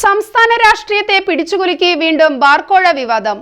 സംസ്ഥാന രാഷ്ട്രീയത്തെ പിടിച്ചുകുലുക്കി വീണ്ടും ബാർക്കോഴ വിവാദം.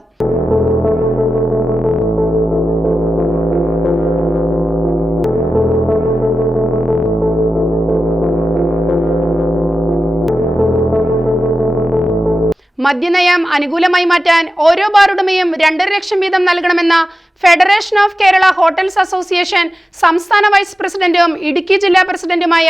മദ്യനയം അനുകൂലമായി മാറ്റാൻ ഓരോ ബാറുടമയും രണ്ടര ലക്ഷം വീതം നൽകണമെന്ന federation of Kerala hotels association സംസ്ഥാന വൈസ് പ്രസിഡന്റും ഇടുക്കി ജില്ലാ പ്രസിഡന്റുമായ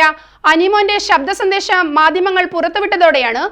അനിമോന്റെ ശബ്ദ സന്ദേശം മാധ്യമങ്ങൾ പുറത്തുവിട്ടതോടെയാണ്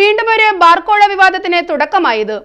വീണ്ടും ഒരു ബാർക്കോഴ വിവാദത്തിന് തുടക്കമായത്.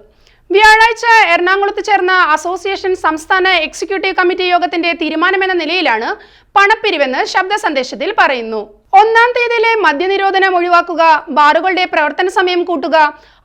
വ്യാഴാഴ്ച എറണാകുളത്ത് ചേർന്ന അസോസിയേഷൻ സംസ്ഥാന എക്സിക്യൂട്ടീവ് കമ്മിറ്റി യോഗത്തിന്റെ തീരുമാനമെന്ന നിലയിലാണ് പണപ്പിരിവെന്ന് ശബ്ദ സന്ദേശത്തിൽ പറയുന്നു. ഒന്നാം തീയതിയിലെ മദ്യനിരോധനം ഒഴിവാക്കുക ബാറുകളുടെ പ്രവർത്തന സമയം കൂട്ടുക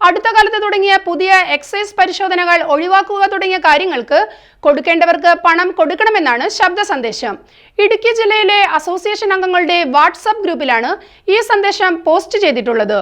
അടുത്ത കാലത്ത് തുടങ്ങിയ പുതിയ എക്സൈസ് പരിശോധനകൾ ഒഴിവാക്കുക തുടങ്ങിയ കാര്യങ്ങൾക്ക് കൊടുക്കേണ്ടവർക്ക് പണം കൊടുക്കണമെന്നാണ് ശബ്ദ സന്ദേശം. ഇടുക്കി ജില്ലയിലെ അസോസിയേഷൻ അംഗങ്ങളുടെ വാട്സപ്പ് ഗ്രൂപ്പിലാണ് ഈ സന്ദേശം പോസ്റ്റ് ചെയ്തിട്ടുള്ളത്.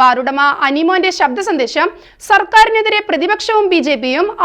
ബാറുടമ അനിമോന്റെ ശബ്ദ സന്ദേശം സർക്കാരിനെതിരെ പ്രതിപക്ഷവും ബി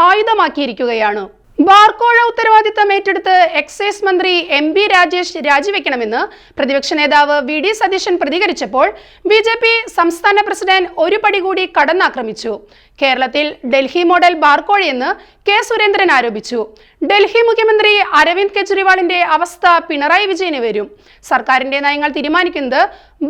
ആയുധമാക്കിയിരിക്കുകയാണ്. ബാർക്കോഴ ഉത്തരവാദിത്തം ഏറ്റെടുത്ത് എക്സൈസ് മന്ത്രി എം ബി രാജേഷ് രാജിവെക്കണമെന്ന് പ്രതിപക്ഷ നേതാവ് വി ഡി സതീശൻ പ്രതികരിച്ചപ്പോൾ ബി ജെ പി സംസ്ഥാന പ്രസിഡന്റ് ഒരു പടി കൂടി കടന്നാക്രമിച്ചു. കേരളത്തിൽ ഡൽഹി മോഡൽ ബാർക്കോഴയെന്ന് കെ സുരേന്ദ്രൻ ആരോപിച്ചു. ഡൽഹി മുഖ്യമന്ത്രി അരവിന്ദ് കെജ്രിവാളിന്റെ അവസ്ഥ പിണറായി വിജയന് വരും. സർക്കാരിന്റെ നയങ്ങൾ തീരുമാനിക്കുന്നത്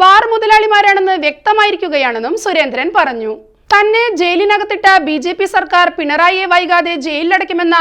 ബാർ മുതലാളിമാരാണെന്ന് വ്യക്തമായിരിക്കുകയാണെന്നും സുരേന്ദ്രൻ പറഞ്ഞു. തന്നെ ജയിലിനകത്തിട്ട ബി ജെ പി സർക്കാർ പിണറായിയെ വൈകാതെ ജയിലിലടയ്ക്കുമെന്ന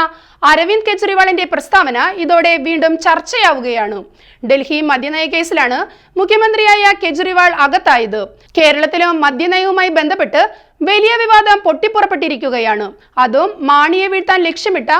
അരവിന്ദ് കെജ്രിവാളിന്റെ പ്രസ്താവന ഇതോടെ വീണ്ടും ചർച്ചയാവുകയാണ്. ഡൽഹി മദ്യനയ കേസിലാണ് മുഖ്യമന്ത്രിയായ കെജ്രിവാൾ അകത്തായത്. കേരളത്തിലും മദ്യനയവുമായി ബന്ധപ്പെട്ട് വലിയ വിവാദം പൊട്ടിപ്പുറപ്പെട്ടിരിക്കുകയാണ്. അതും മാണിയെ വീഴ്ത്താൻ ലക്ഷ്യമിട്ട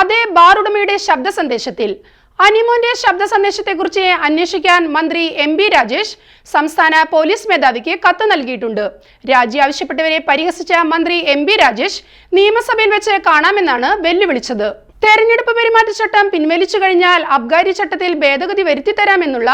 അതേ ബാർ ഉടമയുടെ ശബ്ദ സന്ദേശത്തിൽ അനിമോന്റെ ശബ്ദ സന്ദേശത്തെക്കുറിച്ച് അന്വേഷിക്കാൻ മന്ത്രി എം ബി രാജേഷ് സംസ്ഥാന പോലീസ് മേധാവിക്ക് കത്ത് നൽകിയിട്ടുണ്ട്. രാജി ആവശ്യപ്പെട്ടവരെ പരിഹസിച്ച മന്ത്രി എം ബി രാജേഷ് നിയമസഭയിൽ വെച്ച് കാണാമെന്നാണ് വെല്ലുവിളിച്ചത്. തെരഞ്ഞെടുപ്പ് പെരുമാറ്റച്ചട്ടം പിൻവലിച്ചു കഴിഞ്ഞാൽ അബ്ഗാരി ചട്ടത്തിൽ ഭേദഗതി വരുത്തിത്തരാമെന്നുള്ള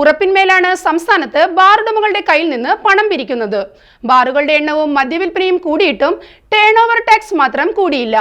ഉറപ്പിന്മേലാണ് സംസ്ഥാനത്ത് ബാറുടമകളുടെ കയ്യിൽ നിന്ന് പണം പിരിക്കുന്നത്. ബാറുകളുടെ എണ്ണവും മദ്യവിൽപ്പനയും കൂടിയിട്ടും ടേൺ ഓവർ ടാക്സ് മാത്രം കൂടിയില്ല.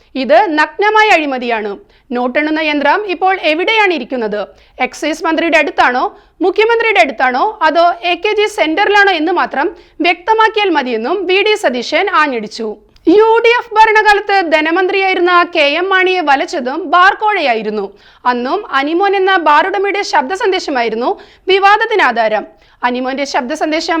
ഇത് നഗ്നമായ അഴിമതിയാണ്. നോട്ടെണ്ണുന്ന യന്ത്രം ഇപ്പോൾ എവിടെയാണ് ഇരിക്കുന്നത്? എക്സൈസ് മന്ത്രിയുടെ അടുത്താണോ? മുഖ്യമന്ത്രിയുടെ അടുത്താണോ? അതോ എ കെ ജി സെന്ററിലാണോ എന്ന് മാത്രം വ്യക്തമാക്കിയാൽ മതിയെന്നും വി ഡി സതീശൻ ആഞ്ഞടിച്ചു. യു ഡി എഫ് ഭരണകാലത്ത് ധനമന്ത്രിയായിരുന്ന കെ എം മാണിയെ വലച്ചതും ബാർക്കോഴയായിരുന്നു അന്നും അനിമോൻ എന്ന ബാറുടമയുടെ ശബ്ദ സന്ദേശമായിരുന്നു വിവാദത്തിന് ആധാരം അനിമോന്റെ ശബ്ദ സന്ദേശം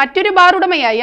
മറ്റൊരു ബാറുടമയായ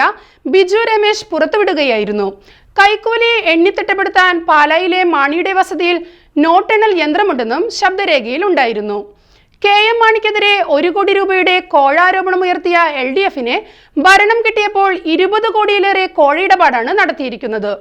ബിജു രമേശ് പുറത്തുവിടുകയായിരുന്നു. കൈക്കൂലി എണ്ണിത്തിട്ടപ്പെടുത്താൻ പാലായിലെ മാണിയുടെ വസതിയിൽ നോട്ടെണ്ണൽ യന്ത്രമുണ്ടെന്നും ശബ്ദരേഖയിൽ ഉണ്ടായിരുന്നു കെ എം മാണിക്കെതിരെ ഒരു കോടി രൂപയുടെ കോഴാരോപണമുയർത്തിയ എൽ ഡി എഫിനെ ഭരണം കിട്ടിയപ്പോൾ ഇരുപത് കോടിയിലേറെ കോഴ ഇടപാടാണ് നടത്തിയിരിക്കുന്നത്.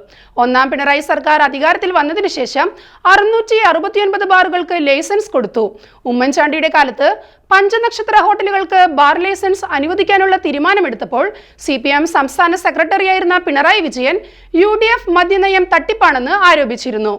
ഒന്നാം പിണറായി സർക്കാർ അധികാരത്തിൽ വന്നതിന് ശേഷം അറുന്നൂറ്റി അറുപത്തിയൊൻപത് ബാറുകൾക്ക് ലൈസൻസ് കൊടുത്തു. ഉമ്മൻചാണ്ടിയുടെ കാലത്ത് പഞ്ചനക്ഷത്ര ഹോട്ടലുകൾക്ക് ബാർ ലൈസൻസ് അനുവദിക്കാനുള്ള തീരുമാനമെടുത്തപ്പോൾ സി പി എം സംസ്ഥാന സെക്രട്ടറിയായിരുന്ന Pinarayi Vijayan U D F മദ്യനയം തട്ടിപ്പാണെന്ന് ആരോപിച്ചിരുന്നു.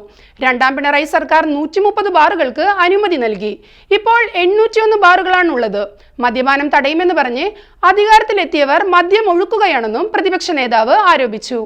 രണ്ടാം പിണറായി സർക്കാർ നൂറ്റി മുപ്പത് ബാറുകൾക്ക് അനുമതി നൽകി. ഇപ്പോൾ എണ്ണൂറ്റിയൊന്ന് ബാറുകളാണുള്ളത്. മദ്യപാനം തടയുമെന്ന് പറഞ്ഞ് അധികാരത്തിലെത്തിയവർ മദ്യം ഒഴുക്കുകയാണെന്നും പ്രതിപക്ഷ നേതാവ് ആരോപിച്ചു.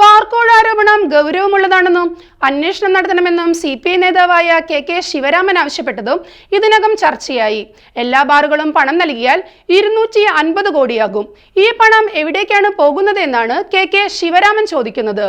ബാർക്കോഡ് ആരോപണം ഗൗരവമുള്ളതാണെന്നും അന്വേഷണം നടത്തണമെന്നും സി പി ഐ നേതാവായ കെ കെ ശിവരാമൻ ആവശ്യപ്പെട്ടതും ഇതിനകം ചർച്ചയായി. എല്ലാ ബാറുകളും പണം നൽകിയാൽ ഇരുന്നൂറ്റി അൻപത് കോടിയാകും. ഈ പണം എവിടേക്കാണ് പോകുന്നത് എന്നാണ് കെ കെ ശിവരാമൻ ചോദിക്കുന്നത്.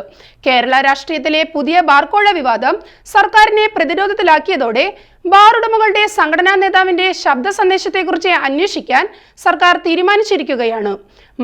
കേരള രാഷ്ട്രീയത്തിലെ പുതിയ ബാർക്കോഴ വിവാദം സർക്കാരിനെ പ്രതിരോധത്തിലാക്കിയതോടെ ബാർ ഉടമകളുടെ സംഘടനാ നേതാവിന്റെ ശബ്ദ സന്ദേശത്തെക്കുറിച്ച് അന്വേഷിക്കാൻ സർക്കാർ തീരുമാനിച്ചിരിക്കുകയാണ്.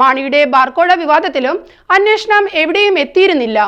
മാണിയുടെ ബാർക്കോഴ വിവാദത്തിലും അന്വേഷണം എവിടെയും എത്തിയിരുന്നില്ല.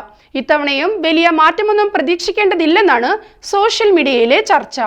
ഇത്തവണയും വലിയ മാറ്റമൊന്നും പ്രതീക്ഷിക്കേണ്ടതില്ലെന്നാണ് സോഷ്യൽ മീഡിയയിലെ ചർച്ച.